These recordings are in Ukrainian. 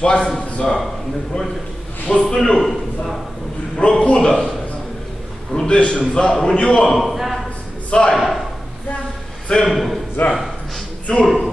Васін за. Не проти. Постолюк. Прокуда. Рудишин за. Рудіон. Сай. Цимбур. За. Цюрко.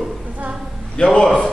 Яворськ.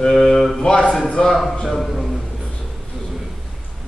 Е, 20 за. Четверо не проти.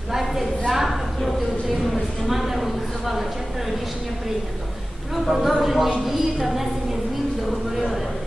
20 за, проти утримались, нема не голосувало. Четверо рішення прийнято. Про продовження дії та внесення змін до договору оренди.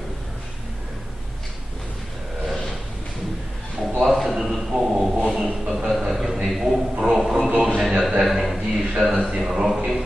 Укласти додаткову угоду з ПП «Західний Буг» про продовження термін дії ще на 7 років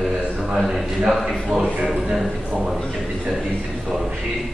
е, земельної ділянки площею 11,8846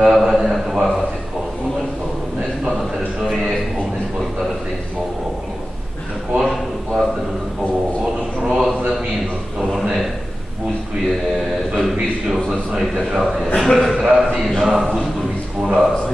ведення товарного сільського господарського виробництва на території Волинського старостинського округу. Також укласти додаткову угоду про заміну сторони Бузької, е, Львівської обласної державної адміністрації на Бузьку міську раду.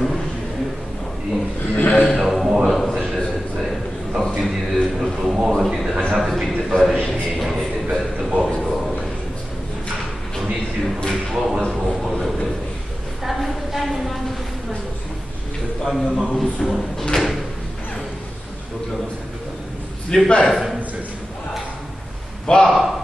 І і умови, це ще це, там під просто умови підганяти під теперішні договори. Комісію пройшло, позитивний. Ставлю питання на голосування. Питання на голосування. Сліпець. Баб.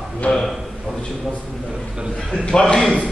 Бабінськ.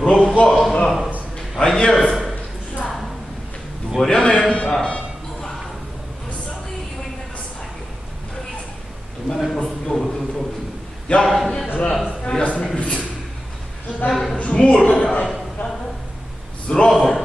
Бровко. Гаєвськ. Дворянин. Високий рівень небезпеки. Провідь У мене просто довго телефон. Дякую. Я сміюся. Жмур. Зробок.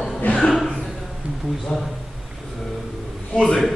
Кузик.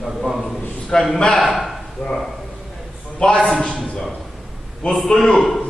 Так, банку пропускаємо. Мер. Пасічний за. Постолюк.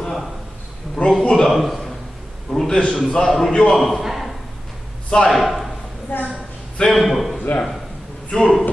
Прокуда. Рудишин за. Рудьон. Сай. Цимбур. За. Тюрк.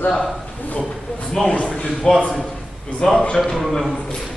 За. Знову ж таки 20 за, четверо не голосували.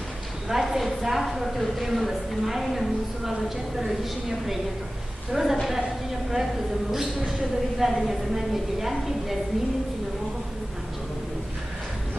20 за, проти утрималось, немає, не голосувало четверо, рішення прийнято. Про затвердження проекту землеустрою щодо відведення земельної ділянки для зміни цінового призначення.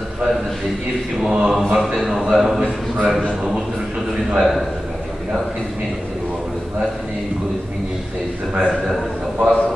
Затвердити Ірківу Мартину Олеговичу проект землеустрою щодо відведення ділянки, зміни цільового призначення, і коли змінюється із земель землі запасу,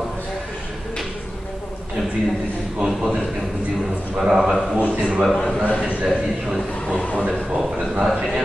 під сільськогосподарським поділеним збирами у цільове призначення для іншого сільськогосподарського призначення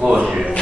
площею 1,8248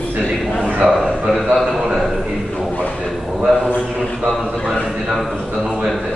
в селі Кумужали. Передати в оренду Ірківу Мартину Олеговичу дану земельну ділянку встановити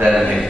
термін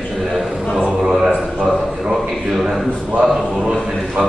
договору оренди 20 років і оренду плату у розмірі 12%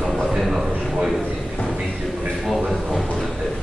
нормативно-грошової оцінки. Комісію прийшло висновок позитивний.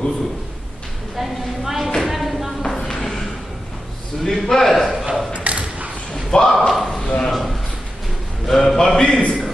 Голосуй. Питання немає, ставлю на голосування. Сліпець. Баб. Е, Бабінська.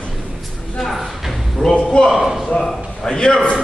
Бровко. Аєвська.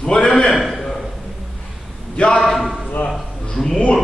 Дворянин. Дяків. Жмур.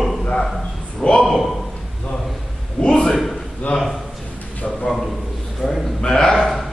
Банду пропускаємо. Мер.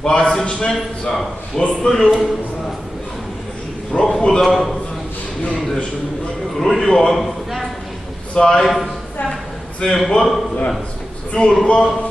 Пасічник. Постолюк. Прокуда. Рудьон. Сай. Цимбор. Цюрко.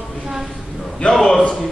Яворський.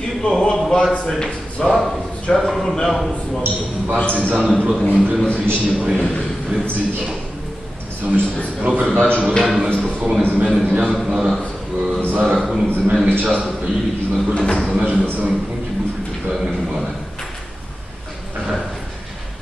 І того 20 за, четверо не голосували. 20 за, 0 проти, не утрималось, рішення прийнято. 37 список. Про передачу в оренду неспадкованих земельних ділянок на, рах- е, за рахунок земельних часток паїв, які знаходяться за межами населених пунктів Бузької територіальної громади.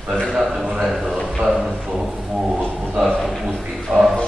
Передати в оренду фермерському господарству Пузький Агро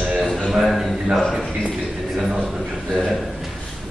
е, земельні ділянки в кількості 94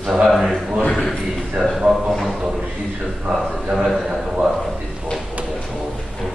загальної площі 52,4616 для ведення товарного сільського господарського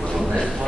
виробництва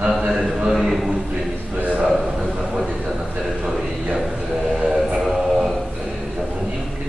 на території Бузької міської ради. Вони знаходяться на території як е, Гара- е, Яблунівки,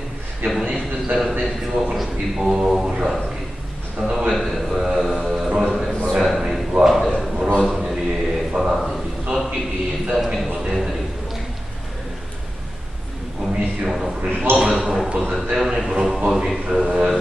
Яблунівський старостинський округ і Богужанський. Встановити е, розмір орендної плати у розмірі 12% і термін один рік. Комісію воно пройшло, висновок позитивний, Віктор, е,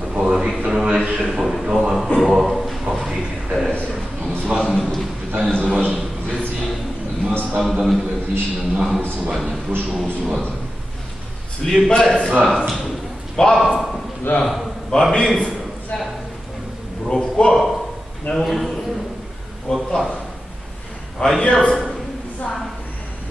Микола Вікторович повідомив про конфлікт інтересів. Голосувати не будуть. Питання зауважені позиції. Нема ставлю даний проект рішення на голосування. Прошу голосувати. Сліпець. За. Баб. За. Бабінська. За. Бровко. Не голосує. Отак. Гаєвська. За.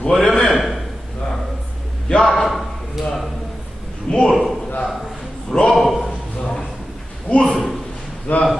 Дворянин. Дяків. За. Жмур. Зробок. Кузик. За.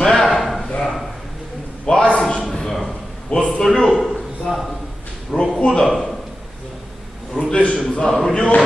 Мер. За. Пасічник. Постолюк. За. Прокуда. Рудишин за. Рудіон.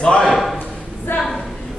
За.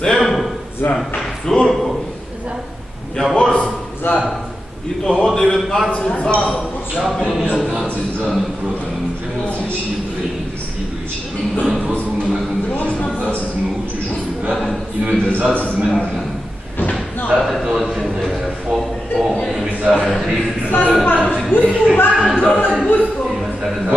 Цимбу. За. Цюрко, За. Яворський. За. І того 19 за. Дякую.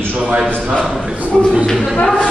І що маєте сказати?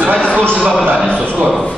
Давайте скорше два питання, що скоро.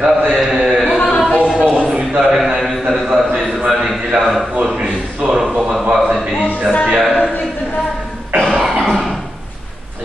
Дати повністю літарі на інвентаризацію земельних ділянок площі 40,2055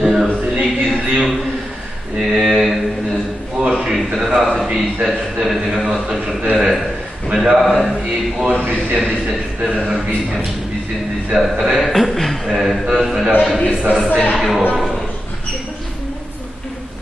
е, в селі Кізлів е, площею 13,5494 мільярди і площею 7408 273 Кришмилятинський Старостинський округ.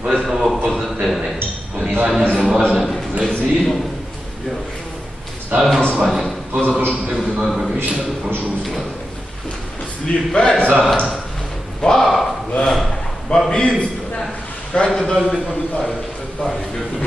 Висновок позитивний. Питання зауваження пропозиції. Ставимо голосування. Хто за те, що підтримати дане приміщення, прошу голосувати. Сліпець. За. Баб. За. Бабінська. Катя далі не пам'ятає.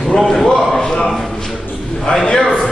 Брово. Гаєвська.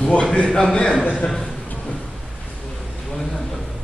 Дворянин.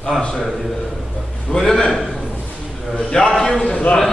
А, ще є. Дворянин. Е, Дяків. За.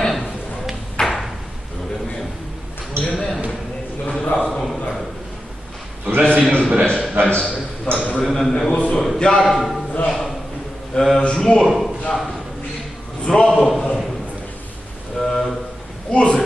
То вже сильно збереш. Далі. Так, дворянин не голосує. Дяків. Е, Жмур. Зробок. Е, Кузик.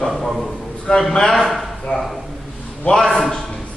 Так, пропускай. Мер.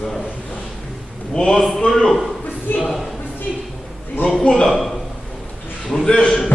За. Востолюк. Пустіть, пустіть. Прокуда. Рудишин.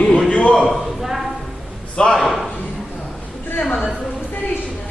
Родіон. Сай. Утримали, зробите рішення.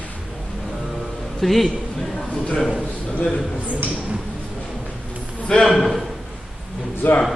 Сергій. Утримався. Цимбу. За.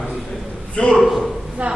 Цюрко. За.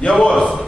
Яворський.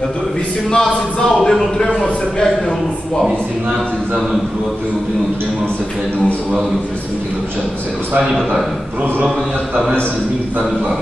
До- 18 за, один утримався, 5 не голосував. 18 за, 0 проти, 1 утримався, 5 голосували від представників до. Останнє питання. Про зроблення та внесення змін в детальний план.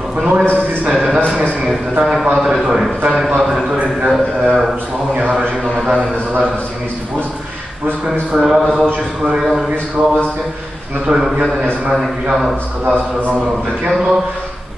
Пропонується здійснити внесення змін детальний план території. Детальний план території для е, обслуговування гаражів на Майдані Незалежності в місті Буськ, Бузької міської ради Золочівського району Львівської області з метою об'єднання земельних ділянок з кадастровим номером Декенто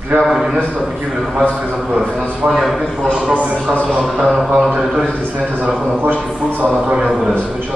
для будівництва будівлі громадської забудови. Фінансування робіт по розробленню вказаного детального плану території здійснити за рахунок коштів Фуца Анатолія Борисовича.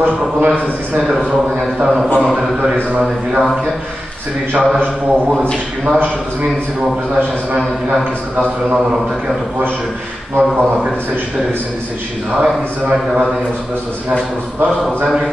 Також пропонується здійснити розроблення детального плану території земельної ділянки в селі Чадиш по вулиці Шкільна щодо зміни цільового призначення земельної ділянки з кадастровим номером таким-то площею 0,5486 га із земель для ведення особистого селянського господарства в землі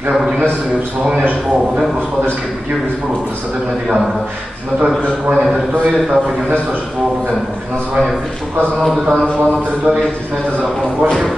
для будівництва і обслуговування житлового будинку, господарських будівель і споруд присадибна ділянка з метою підпорядкування території та будівництва житлового будинку. Фінансування від указаного детального плану території здійснити за рахунок коштів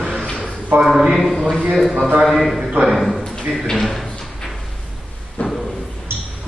Павліної Наталії Вікторівни. Вікторівни.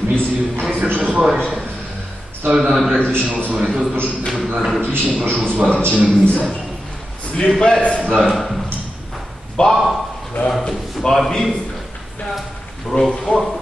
Комісію. Місяць число рішення. Ставлю даний проект рішення на голосування. Хто за підтримати даний проект рішення, прошу голосувати. Члени комісії. Сліпець. За. Баб. Бабінська. Бровко.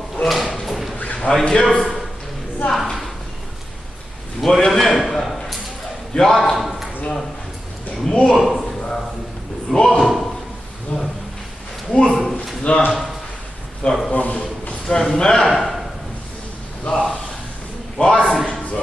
Гаєвська. За. Дворянин. Дяків. Жмур. Зробок. Кузик. За. Так, пан Пускай мер. За. Васіч. За.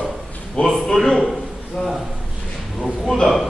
Постолюк. За. Рукуда.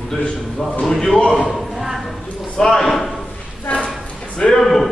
Рудишин. За. Рудіон. Сай. За. Цимбу.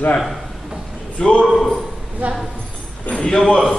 За. Цюркус. За. Євос.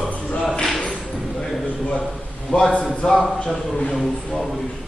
20 за, четверо не голосували. Рішення.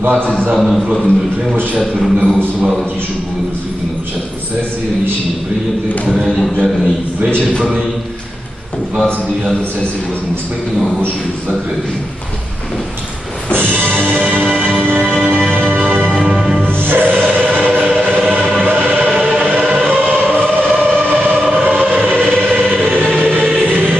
20 за, 0 проти, не отримав, четверо не голосували ті, що були присутні на початку сесії. Рішення прийняте. Перелік денний вичерпаний. 29 сесія 8 скликання оголошую закритим.